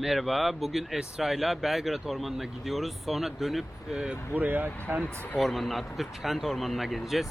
Merhaba, bugün Esra ile Belgrad Ormanı'na gidiyoruz. Sonra dönüp e, buraya Kent Ormanı'na, Atatürk Kent Ormanı'na geleceğiz.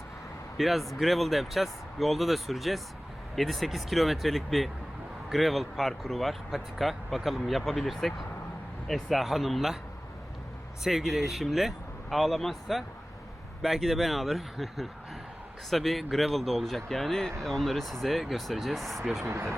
Biraz gravel de yapacağız, yolda da süreceğiz. 7-8 kilometrelik bir gravel parkuru var, patika. Bakalım yapabilirsek Esra Hanım'la, sevgili eşimle ağlamazsa belki de ben ağlarım. Kısa bir gravel da olacak yani. Onları size göstereceğiz. Görüşmek üzere.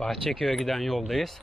Bahçeköy'e giden yoldayız.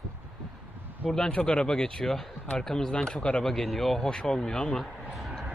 Buradan çok araba geçiyor. Arkamızdan çok araba geliyor. O hoş olmuyor ama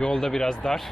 yolda biraz dar.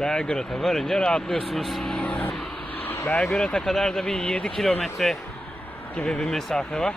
Belgrad'a varınca rahatlıyorsunuz. Belgrad'a kadar da bir 7 kilometre gibi bir mesafe var.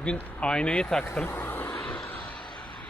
Bugün aynayı taktım.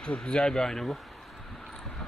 Çok güzel bir ayna bu.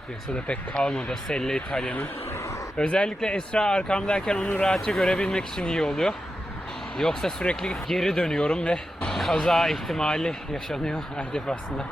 Piyasada pek kalmadı. Selle İtalya'nın. Özellikle Esra arkamdayken onu rahatça görebilmek için iyi oluyor. Yoksa sürekli geri dönüyorum ve kaza ihtimali yaşanıyor her defasında.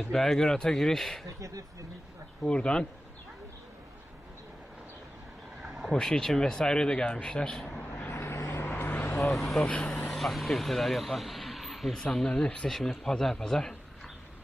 Evet Belgrad'a giriş buradan. Koşu için vesaire de gelmişler. Outdoor aktiviteler yapan insanların hepsi şimdi pazar pazar.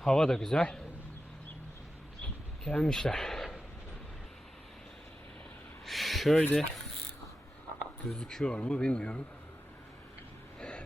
Hava da güzel. Gelmişler. Şöyle gözüküyor mu bilmiyorum.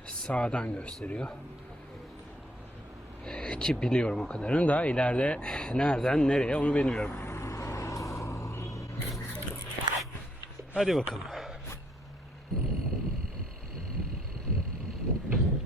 Sağdan gösteriyor ki biliyorum o kadarını da ileride nereden nereye onu bilmiyorum. Hadi bakalım.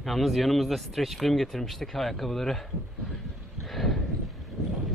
Yalnız yanımızda stretch film getirmiştik ayakkabıları.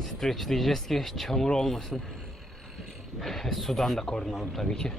Stretchleyeceğiz ki çamur olmasın. E, sudan da korunalım tabii ki.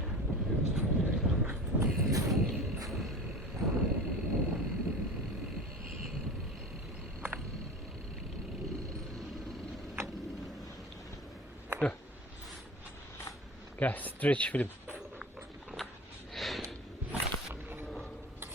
Gel stretch film.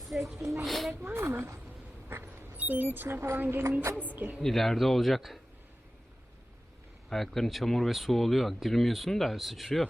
Süreç bilme gerek var mı? Suyun içine falan girmeyeceğiz ki. İleride olacak. Ayakların çamur ve su oluyor. Girmiyorsun da sıçrıyor.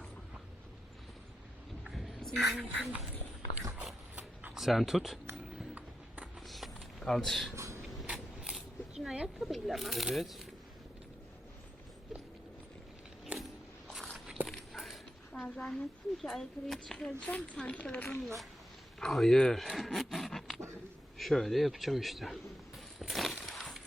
Sen tut. Kaldır. Bütün ayakkabıyla mı? Evet. Ben zannettim ki ayakkabıyı çıkaracağım çorabımla. Hayır. Şöyle yapacağım işte.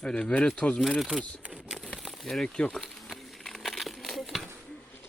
Öyle veretoz meretoz. Gerek yok.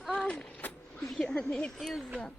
Ay ya ne diyorsun?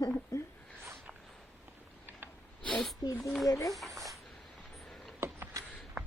STD yeri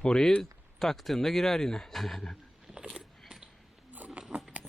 Orayı taktığında girer yine.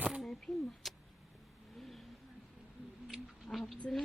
ben yapayım mı? Altı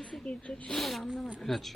girecek şunları anlamadım. Aç.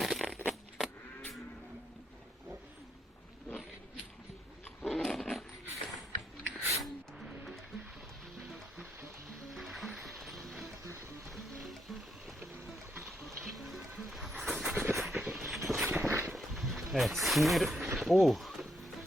Evet, sinir oh,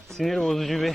sinir bozucu bir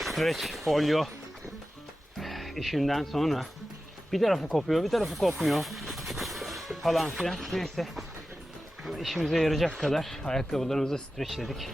stretch folyo işinden sonra bir tarafı kopuyor, bir tarafı kopmuyor falan filan. Neyse. İşimize yarayacak kadar ayakkabılarımızı streçledik.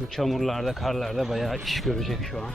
Bu çamurlarda, karlarda bayağı iş görecek şu an.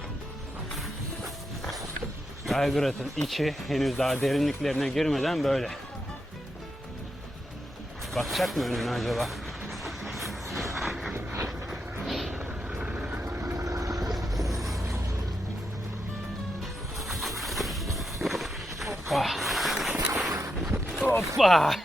Belgrad'ın içi henüz daha derinliklerine girmeden böyle. Bakacak mı önüne acaba? Hoppa. Hoppa.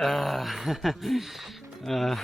Ah. Ah.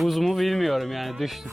Buz mu bilmiyorum yani düştüm.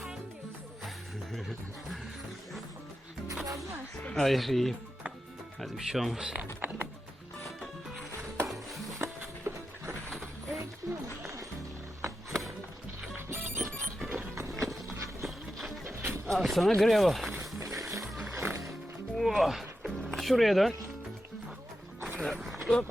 Hayır iyiyim. Hadi bir şey olmaz. Al sana gravel. Oh. Şuraya dön. Hop.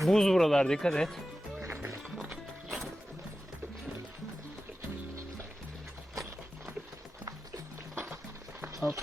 Buz buralar dikkat et. Hop.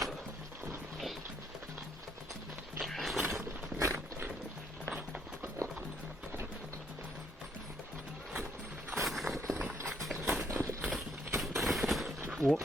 O.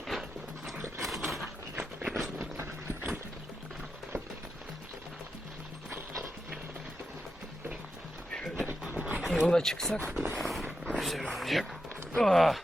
yola çıksak güzel olacak. Ah.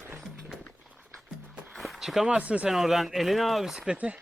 Çıkamazsın sen oradan. Eline al bisikleti.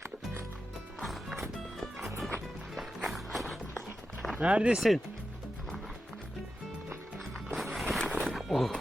Neredesin? Oh.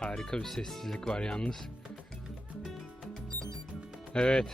Harika bir sessizlik var yalnız. Evet.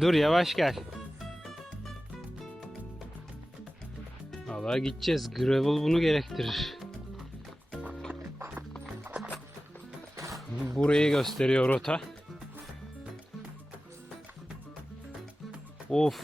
Dur yavaş gel. Vallahi gideceğiz. Gravel bunu gerektirir. Burayı gösteriyor rota. Of.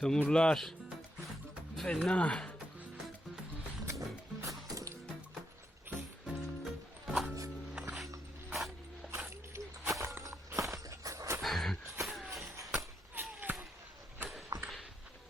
Çamurlar. Fena.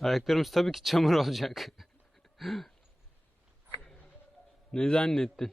Ayaklarımız tabii ki çamur olacak. ne zannettin?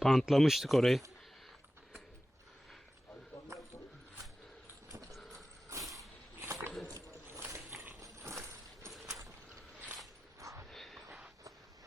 Pantlamıştık orayı.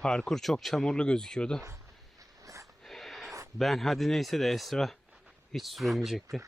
Parkur çok çamurlu gözüküyordu. Ben hadi neyse de Esra hiç süremeyecekti.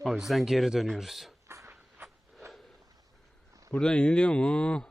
O yüzden geri dönüyoruz. Buradan iniliyor mu?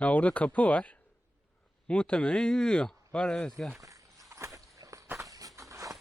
Ya orada kapı var. Muhtemelen iniliyor. Var evet gel.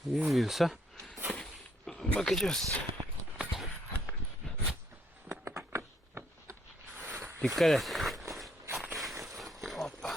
İnmiyorsa bakacağız. Dikkat et. Hoppa.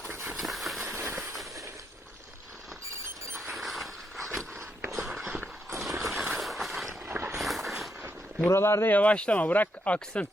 Buralarda yavaşlama bırak aksın.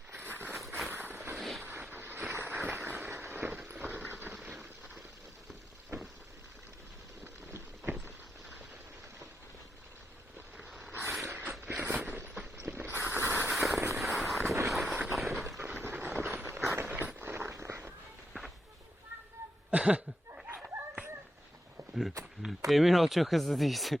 Emin ol çok hızlı değilsin.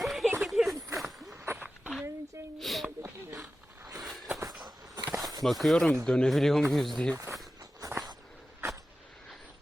Nereye gidiyorsun? Döneceğini söylesene. Bakıyorum dönebiliyor muyuz diye.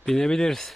Binebiliriz.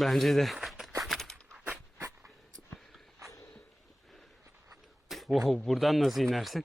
Bence de. Oh, buradan nasıl inersin?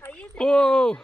Hayır Oh!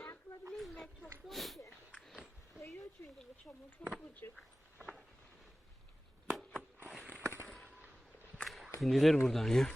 İnilir buradan ya.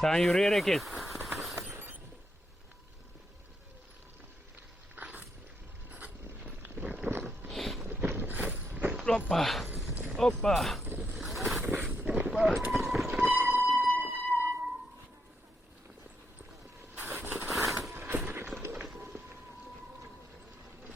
Sen yürüyerek in. Hoppa. Hoppa.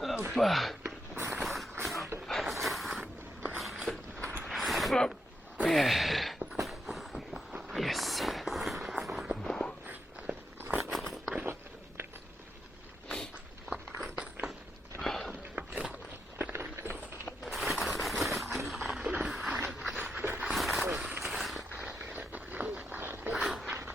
Hoppa. Hoppa. Hop. Yeah. Yes.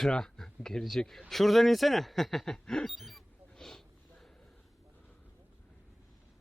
Sıra gelecek. Şuradan insene.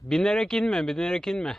binerek inme, binerek inme.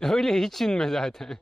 Öyle hiç inme zaten.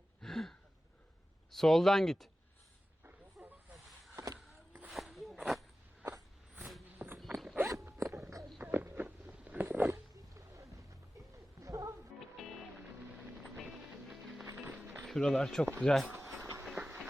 Soldan git. Şuralar çok güzel.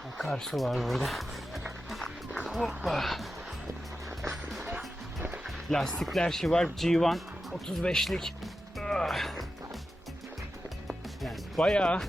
Akarsu var burada. Hoppa. Lastikler Şivarp G1 35'lik. Ah. Yani bayağı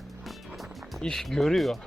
iş görüyor.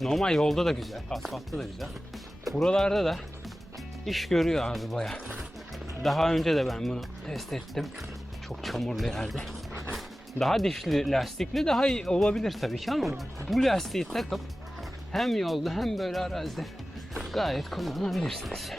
Normal yolda da güzel, asfaltta da güzel. Buralarda da iş görüyor abi bayağı. Daha önce de ben bunu test ettim. Çok çamurlu yerde. Daha dişli lastikli daha iyi olabilir tabii ki ama bu lastiği takıp hem yolda hem böyle arazide gayet kullanabilirsiniz.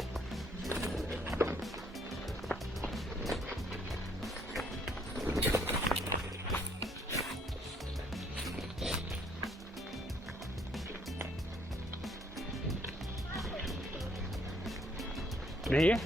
Neyi?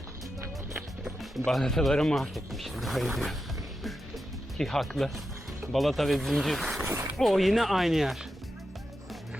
Balataları mahvetmiş. Dayı diyor. Ki haklı. Balata ve zincir. O yine aynı yer.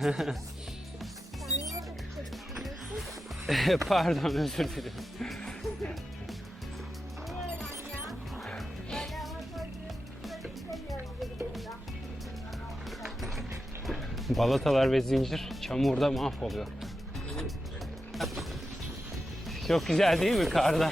Pardon özür dilerim. Balatalar ve zincir çamurda mahvoluyor. Çok güzel değil mi karda?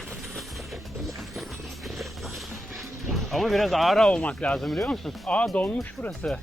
Ama biraz ağır olmak lazım biliyor musun? Aa donmuş burası.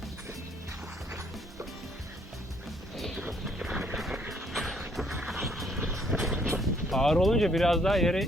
Ağır olunca biraz daha yere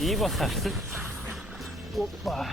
iyi basarsın. Hoppa.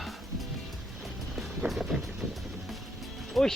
Oy.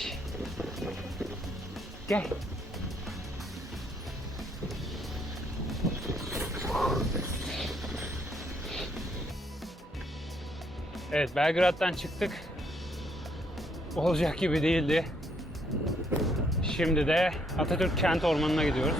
Gel. Evet Belgrad'dan çıktık. Olacak gibi değildi. Şimdi de Atatürk Kent Ormanı'na gidiyoruz.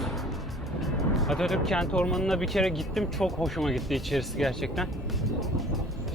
Atatürk Kent Ormanı'na bir kere gittim. Çok hoşuma gitti içerisi gerçekten.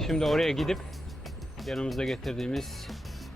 Şimdi oraya gidip yanımızda getirdiğimiz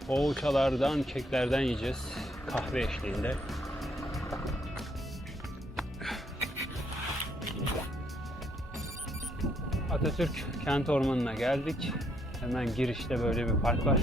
poğaçalardan, keklerden yiyeceğiz. Kahve eşliğinde. Atatürk Kent Ormanı'na geldik. Hemen girişte böyle bir park var.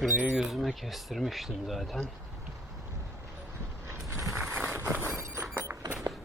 Şurayı gözüme kestirmiştim zaten.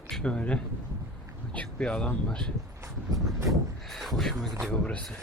Şöyle açık bir alan var. Hoşuma gidiyor burası.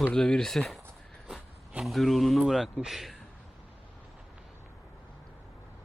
Burada birisi drone'unu bırakmış.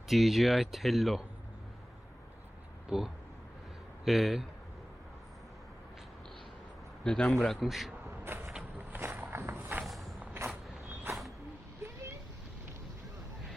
DJI Tello. Bu. E neden bırakmış?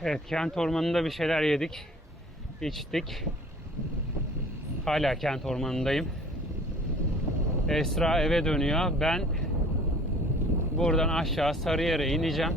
Evet, kent ormanında bir şeyler yedik, içtik. Hala kent ormanındayım. Esra eve dönüyor. Ben buradan aşağı Sarıyer'e ineceğim.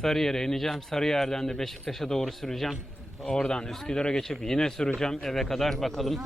Sarıyer'e ineceğim. Sarıyer'den de Beşiktaş'a doğru süreceğim. Oradan Üsküdar'a geçip yine süreceğim eve kadar bakalım.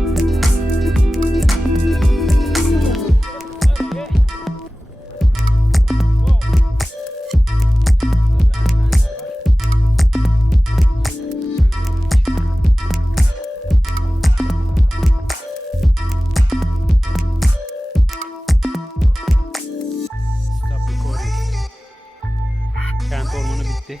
Kent ormanı bitti.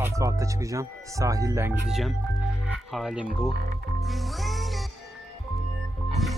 Asfalta çıkacağım. Sahilden gideceğim. Halim bu.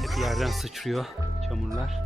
Hep yerden sıçrıyor çamurlar.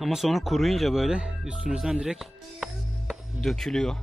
Ama sonra kuruyunca böyle üstünüzden direkt dökülüyor.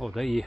O da iyi.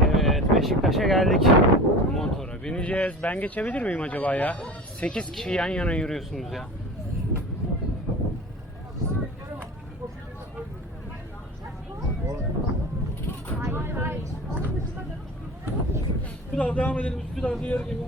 Evet Beşiktaş'a geldik. Motora bineceğiz. Ben geçebilir miyim acaba ya? 8 kişi yan yana yürüyorsunuz ya. Üsküdar devam edelim. Üsküdar diğer gibi.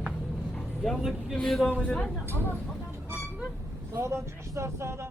Yandaki gemiye devam edelim. Sağdan çıkışlar sağdan.